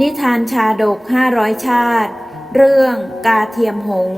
นิทานชาดกห้าร้อยชาติ เรื่องกาเทียมหง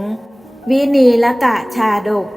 วินีละกะชาดก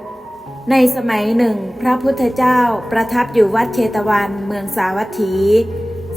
ในสมัยหนึ่ง พระพุทธเจ้าประทับอยู่วัดเชตวันเมืองสาวัตถี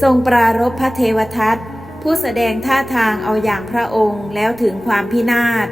ทรงปรารภพระเทวทัตผู้แสดงท่าทางเอาอย่างพระองค์แล้วถึงความพินาศ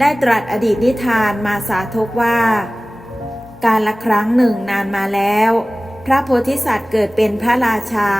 ได้ตรัสอดีตนิทานมาสาธกว่า การละครั้งหนึ่งนานมาแล้ว พระโพธิสัตว์เกิดเป็นพระราชา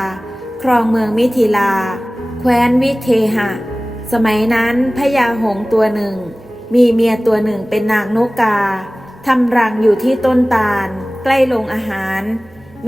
ครองเมืองมิถิลา แคว้นวิเทหะ สมัยนั้นพญาหงตัวหนึ่ง มีเมียตัวหนึ่งเป็นนางนกกาทำรังอยู่ที่ต้นตาล ใกล้โรงอาหาร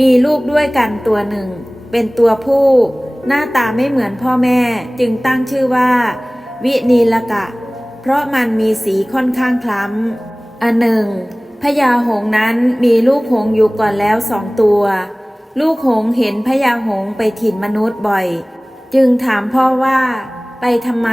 มีลูกด้วยกันตัวหนึ่ง เป็นตัวผู้ หน้าตาไม่เหมือนพ่อแม่จึงตั้งชื่อว่า วินีลกะ เพราะมันมีสีค่อนข้างคล้ำอันหนึ่ง พญาหงนั้นมีลูกหงอยู่ก่อนแล้วสองตัว ลูกหงเห็นพญาหงไปถิ่นมนุษย์บ่อย จึงถามพ่อว่า ไปทำไม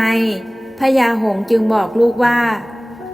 พญาหงจึงบอกลูกว่า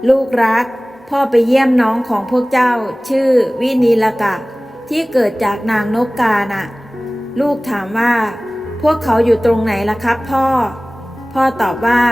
ลูกรัก พ่อไปเยี่ยมน้องของพวกเจ้า ชื่อวินีลกะ ที่เกิดจากนางนกกาน่ะ ลูกถามว่า พวกเขาอยู่ตรงไหนล่ะครับพ่อ พ่อตอบว่า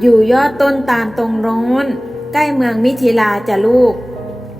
อยู่ยอดต้นตาลตรงโน้น ใกล้เมืองมิถิลาจะลูก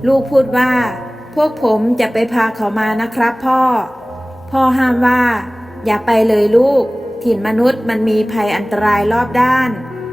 ลูกพูดว่า พวกผมจะไปพาเขามานะครับพ่อ พ่อห้ามว่า อย่าไปเลยลูก ถิ่นมนุษย์มันมีภัยอันตรายรอบด้าน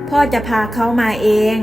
พ่อจะพาเขามาเอง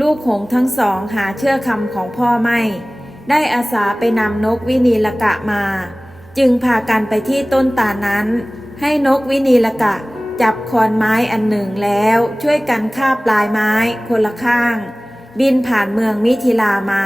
ลูกหงทั้งสองหาเชื่อคำของพ่อไม่ ได้อาสาไปนำนกวินีละกะมา จึงพากันไปที่ต้นตานั้น ให้นกวินีละกะจับคอนไม้อันหนึ่งแล้ว ช่วยกันคาบปลายไม้คนละข้าง บินผ่านเมืองมิถิลามา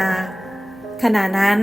ขณะนั้น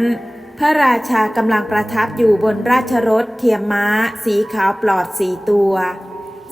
พระราชากำลังประทับอยู่บนราชรถเทียมม้า สีขาวปลอดสีตัว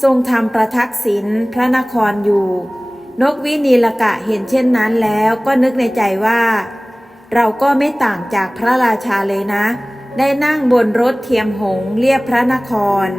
ทรงทำประทักษิณพระนครอยู่ นกวินีลกะเห็นเช่นนั้นแล้วก็นึกในใจว่า เราก็ไม่ต่างจากพระราชาเลยนะ ได้นั่งบนรถเทียมหงเรียบพระนคร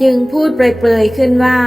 จึงพูดเปรยๆขึ้นว่า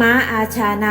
ม้าอาชาใน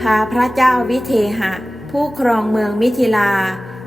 พาพระเจ้าวิเทหะ ผู้ครองเมืองมิถิลา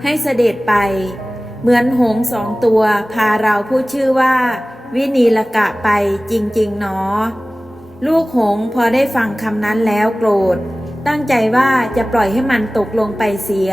ให้เสด็จไป เหมือนหงสองตัวพาเราผู้ชื่อว่า วินีละกะไปจริงๆหนอ ลูกหงพอได้ฟังคำนั้นแล้วโกรธ ตั้งใจว่าจะปล่อยให้มันตกลงไปเสีย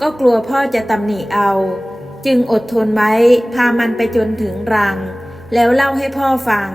ก็กลัวพ่อจะตำหนิเอา จึงอดทนไว้พามันไปจนถึงรัง แล้วเล่าให้พ่อฟัง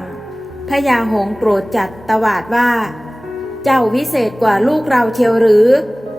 พญาหงโกรธจัดตวาดว่า เจ้าวิเศษกว่าลูกเราเทียวหรือ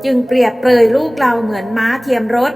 จึงเปรียบเปรยลูกเราเหมือนม้าเทียมรถ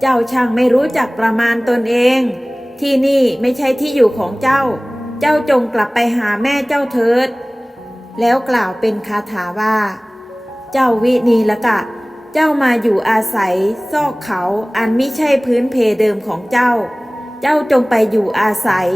เจ้าช่างไม่รู้จักประมาณตนเอง ที่นี่ไม่ใช่ที่อยู่ของเจ้า เจ้าจงกลับไปหาแม่เจ้าเถิด แล้วกล่าวเป็นคาถาว่า เจ้าวินีละกะ เจ้ามาอยู่อาศัย ซอกเขาอันไม่ใช่พื้นเพเดิมของเจ้า เจ้าจงไปอยู่อาศัย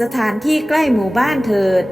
สถานที่ใกล้หมู่บ้านเถิด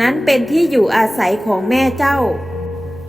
นั้นเป็นที่อยู่อาศัยของแม่เจ้า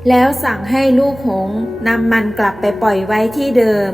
แล้วสั่งให้ลูกหงส์นำมันกลับไปปล่อยไว้ที่เดิม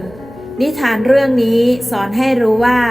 นิทานเรื่องนี้สอนให้รู้ว่า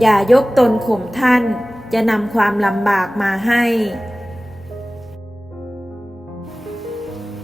อย่ายกตนข่มท่าน จะนำความลำบากมาให้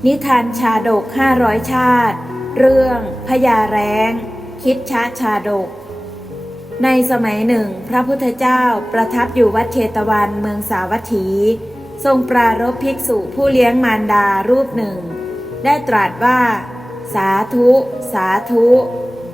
นิทานชาดกห้าร้อยชาติ เรื่องพญาแร้ง คิดชาชาดก ในสมัยหนึ่ง พระพุทธเจ้าประทับอยู่วัดเชตวันเมืองสาวัตถี ทรงปรารภภิกษุผู้เลี้ยงมารดารูปหนึ่ง ได้ตรัสว่า สาธุ สาธุ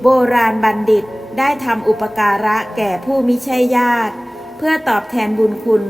โบราณบัณฑิตได้ทำอุปการะแก่ผู้มิใช่ญาติ เพื่อตอบแทนบุญคุณ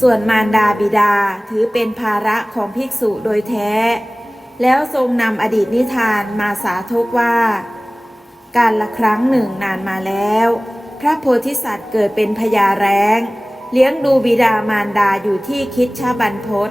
ส่วนมารดาบิดาถือเป็นภาระของภิกษุโดยแท้ แล้วทรงนำอดีตนิทานมาสาธกว่า การละครั้งหนึ่งนานมาแล้ว พระโพธิสัตว์เกิดเป็นพญาแร้ง เลี้ยงดูบิดามารดาอยู่ที่คิดชาบันพศ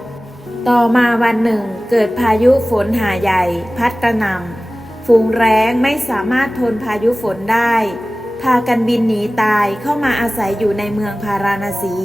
ต่อมาวันหนึ่งเกิดพายุฝนหาใหญ่ พัดกระหน่ำฝูงแร้งไม่สามารถทนพายุฝนได้ พากันบินหนีตายเข้ามาอาศัยอยู่ในเมืองพาราณสี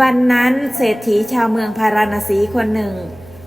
วันนั้นเศรษฐีชาวเมืองพาราณสีคนหนึ่ง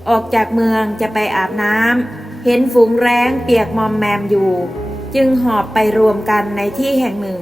ออกจากเมืองจะไปอาบน้ำเห็นฝูงแร้งเปียกมอมแมมอยู่ จึงหอบไปรวมกันในที่แห่งหนึ่ง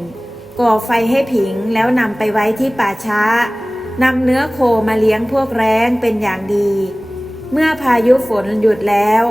ก่อไฟให้ผิงแล้วนำไปไว้ที่ป่าช้านำเนื้อโคมาเลี้ยงพวกแร้งเป็นอย่างดี เมื่อพายุฝนหยุดแล้ว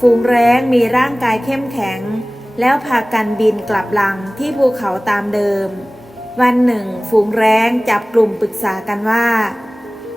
ฝูงแร้งมีร่างกายเข้มแข็ง แล้วพากันบินกลับลังที่ภูเขาตามเดิม วันหนึ่ง ฝูงแร้งจับกลุ่มปรึกษากันว่า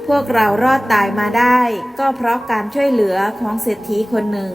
พวกเรารอดตายมาได้ ก็เพราะการช่วยเหลือของเศรษฐีคนหนึ่ง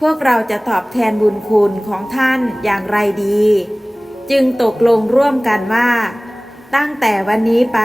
พวกเราจะตอบแทนบุญคุณของท่านอย่างไรดี จึงตกลงร่วมกันว่า ตั้งแต่วันนี้ไป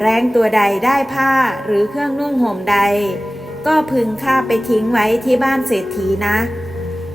แรงตัวใดได้ผ้าหรือเครื่องนุ่งห่มใด ก็พึงค่าไปทิ้งไว้ที่บ้านเศรษฐีนะ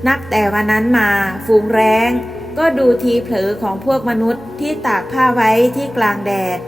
นับแต่วันนั้นมาฝูงแรงก็ดูทีเผลอของพวกมนุษย์ที่ตากผ้าไว้ที่กลางแดด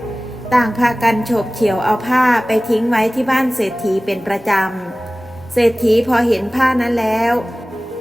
ต่างพากันฉบเฉียวเอาผ้าไปทิ้งไว้ที่บ้านเศรษฐีเป็นประจำ เศรษฐีพอเห็นผ้านั้นแล้ว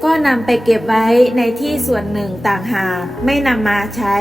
ก็นำไปเก็บไว้ในที่ส่วนหนึ่งต่างหากไม่นำมาใช้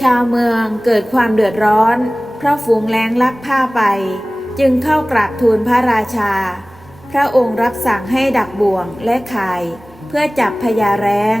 ชาวเมืองเกิดความเดือดร้อน เพราะฝูงแรงลักผ้าไป จึงเข้ากราบทูลพระราชา พระองค์รับสั่งให้ดักบ่วงและข่าย เพื่อจับพญาแร้ง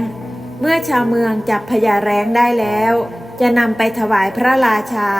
เมื่อชาวเมืองจับพญาแร้งได้แล้ว จะนำไปถวายพระราชา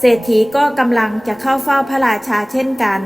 เศรษฐีก็กำลังจะเข้าเฝ้าพระราชาเช่นกัน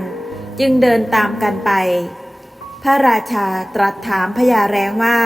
จึงเดินตามกันไป พระราชาตรัสถามพญาแรงว่า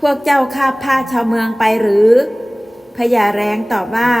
พวกเจ้าคาบผ้าชาวเมืองไปหรือ พญาแรงตอบว่า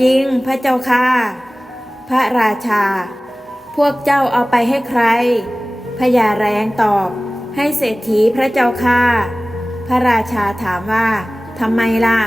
จริงพระเจ้าค่ะพระราชา พวกเจ้าเอาไปให้ใคร พญาแรงตอบ ให้เศรษฐีพระเจ้าค่ะพระราชาถามว่าทำไมล่ะ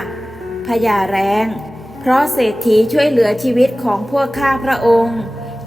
พญาแรง เพราะเศรษฐีช่วยเหลือชีวิตของพวกข้าพระองค์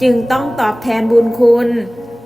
จึงต้องตอบแทนบุญคุณ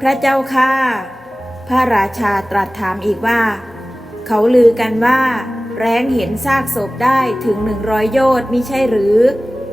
พระเจ้าค่ะ พระราชาตรัสถามอีกว่า เขาลือกันว่า แร้งเห็นซากศพได้ถึงหนึ่งร้อยโยชน์มิใช่หรือ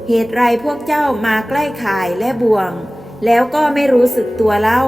เหตุไรพวกเจ้ามาใกล้ข่ายและบ่วง แล้วก็ไม่รู้สึกตัวเล่า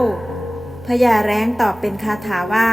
พญาแร้งตอบเป็นคาถาว่า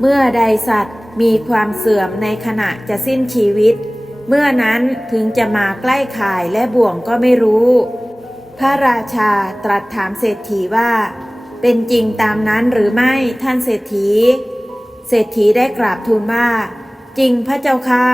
เมื่อใดสัตว์มีความเสื่อมในขณะจะสิ้นชีวิต เมื่อนั้นถึงจะมาใกล้ข่ายและบ่วงก็ไม่รู้ พระราชาตรัสถามเศรษฐีว่า เป็นจริงตามนั้นหรือไม่ท่านเศรษฐี เศรษฐีได้กราบทูลว่า จริงพระเจ้าค่ะ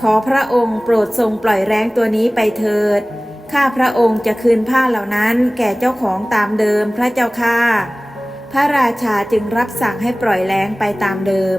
ขอพระองค์โปรดทรงปล่อยแรงตัวนี้ไปเถิด ข้าพระองค์จะคืนผ้าเหล่านั้นแก่เจ้าของตามเดิมพระเจ้าค่ะพระราชาจึงรับสั่งให้ปล่อยแรงไปตามเดิม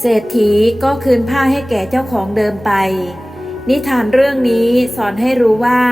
เศรษฐีก็คืนผ้าให้แก่เจ้าของเดิมไป นิทานเรื่องนี้สอนให้รู้ว่า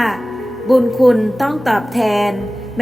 บุญคุณต้องตอบแทน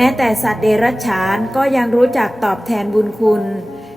แม้แต่สัตว์เดรัจฉานก็ยังรู้จักตอบแทนบุญคุณ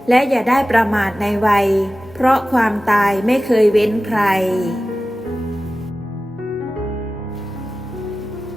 และอย่าได้ประมาทในวัย เพราะความตายไม่เคยเว้นใคร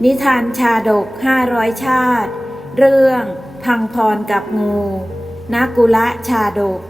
นิทานชาดกห้าร้อยชาติ เรื่อง พังพรกับงูนากุละชาดก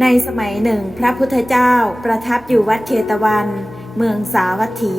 ในสมัยหนึ่งพระพุทธเจ้าประทับอยู่วัดเชตวัน เมืองสาวัตถี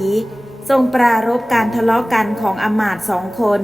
ทรงปรารบการทะเลาะกันของอมาตสองคน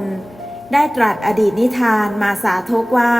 ได้ตรัสอดีตนิทานมาสาธกว่า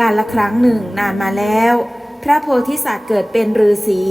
การละครั้งหนึ่งนานมาแล้ว พระโพธิสัตว์เกิดเป็นฤาษี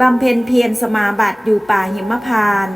บำเพ็ญเพียรสมาบัติอยู่ป่าหิมพาน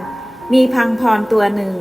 มีพังพรตัวหนึ่ง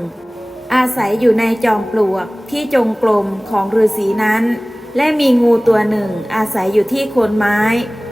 อาศัยอยู่ในจอมปลวกที่จงกลมของฤาษีนั้น และมีงูตัวหนึ่งอาศัยอยู่ที่โคนไม้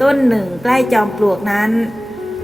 ต้นหนึ่งใกล้จอมปลวกนั้น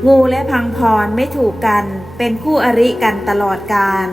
งูและพังพรไม่ถูกกันเป็นคู่อริกันตลอดกาล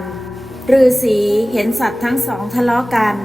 ฤาษีเห็นสัตว์ทั้งสองทะเลาะกัน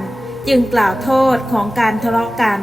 จึงกล่าวโทษของการทะเลาะกัน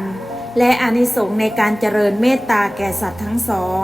และอานิสงส์ในการเจริญเมตตาแก่สัตว์ทั้งสอง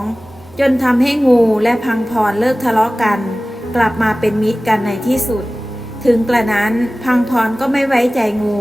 จนทำให้งูและพังพรเลิกทะเลาะกัน กลับมาเป็นมิตรกันในที่สุด ถึงกระนั้นพังพรก็ไม่ไว้ใจงู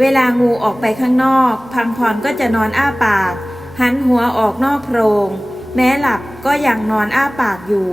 เวลางูออกไปข้างนอก พังพรก็จะนอนอ้าปาก หันหัวออกนอกโพรง แม้หลับก็ยังนอนอ้าปากอยู่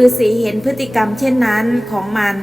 ฤาษีเห็นพฤติกรรมเช่นนั้นของมัน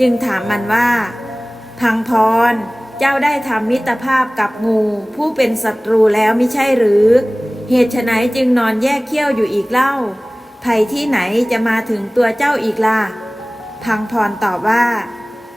จึงถามมันว่า พังพร เจ้าได้ทำมิตรภาพกับงู ผู้เป็นศัตรูแล้วไม่ใช่หรือ เหตุไฉนจึงนอนแยกเขี้ยวอยู่อีกเล่า ภัยที่ไหนจะมาถึงตัวเจ้าอีกล่ะ พังพรตอบว่า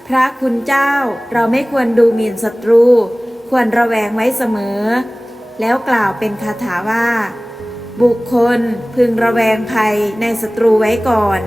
พระคุณเจ้าเราไม่ควรดูหมิ่นศัตรู ควรระแวงไว้เสมอ แล้วกล่าวเป็นคาถาว่า บุคคลพึงระแวงภัยในศัตรูไว้ก่อน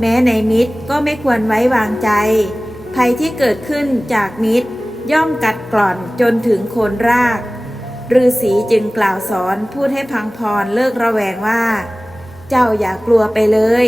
แม้ในมิตรก็ไม่ควรไว้วางใจ ภัยที่เกิดขึ้นจากมิตร ย่อมกัดกร่อนจนถึงโคนรากฤาษีจึงกล่าวสอนพูดให้พังพรเลิกระแวงว่า เจ้าอย่ากลัวไปเลย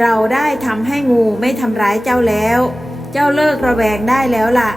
เราได้ทำให้งูไม่ทำร้ายเจ้าแล้ว เจ้าเลิกระแวงได้แล้วล่ะ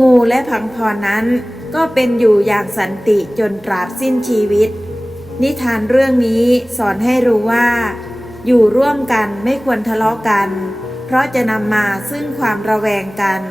งูและพังพรนั้นก็เป็นอยู่อย่างสันติจนตราบสิ้นชีวิต นิทานเรื่องนี้สอนให้รู้ว่า อยู่ร่วมกันไม่ควรทะเลาะกัน เพราะจะนำมาซึ่งความระแวงกัน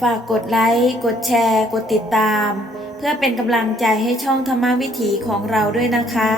ฝากกดไลค์ กดแชร์ กดติดตาม เพื่อเป็นกำลังใจให้ช่องธรรมวิถีของเราด้วยนะคะ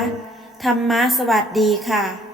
ธรรมะสวัสดีค่ะ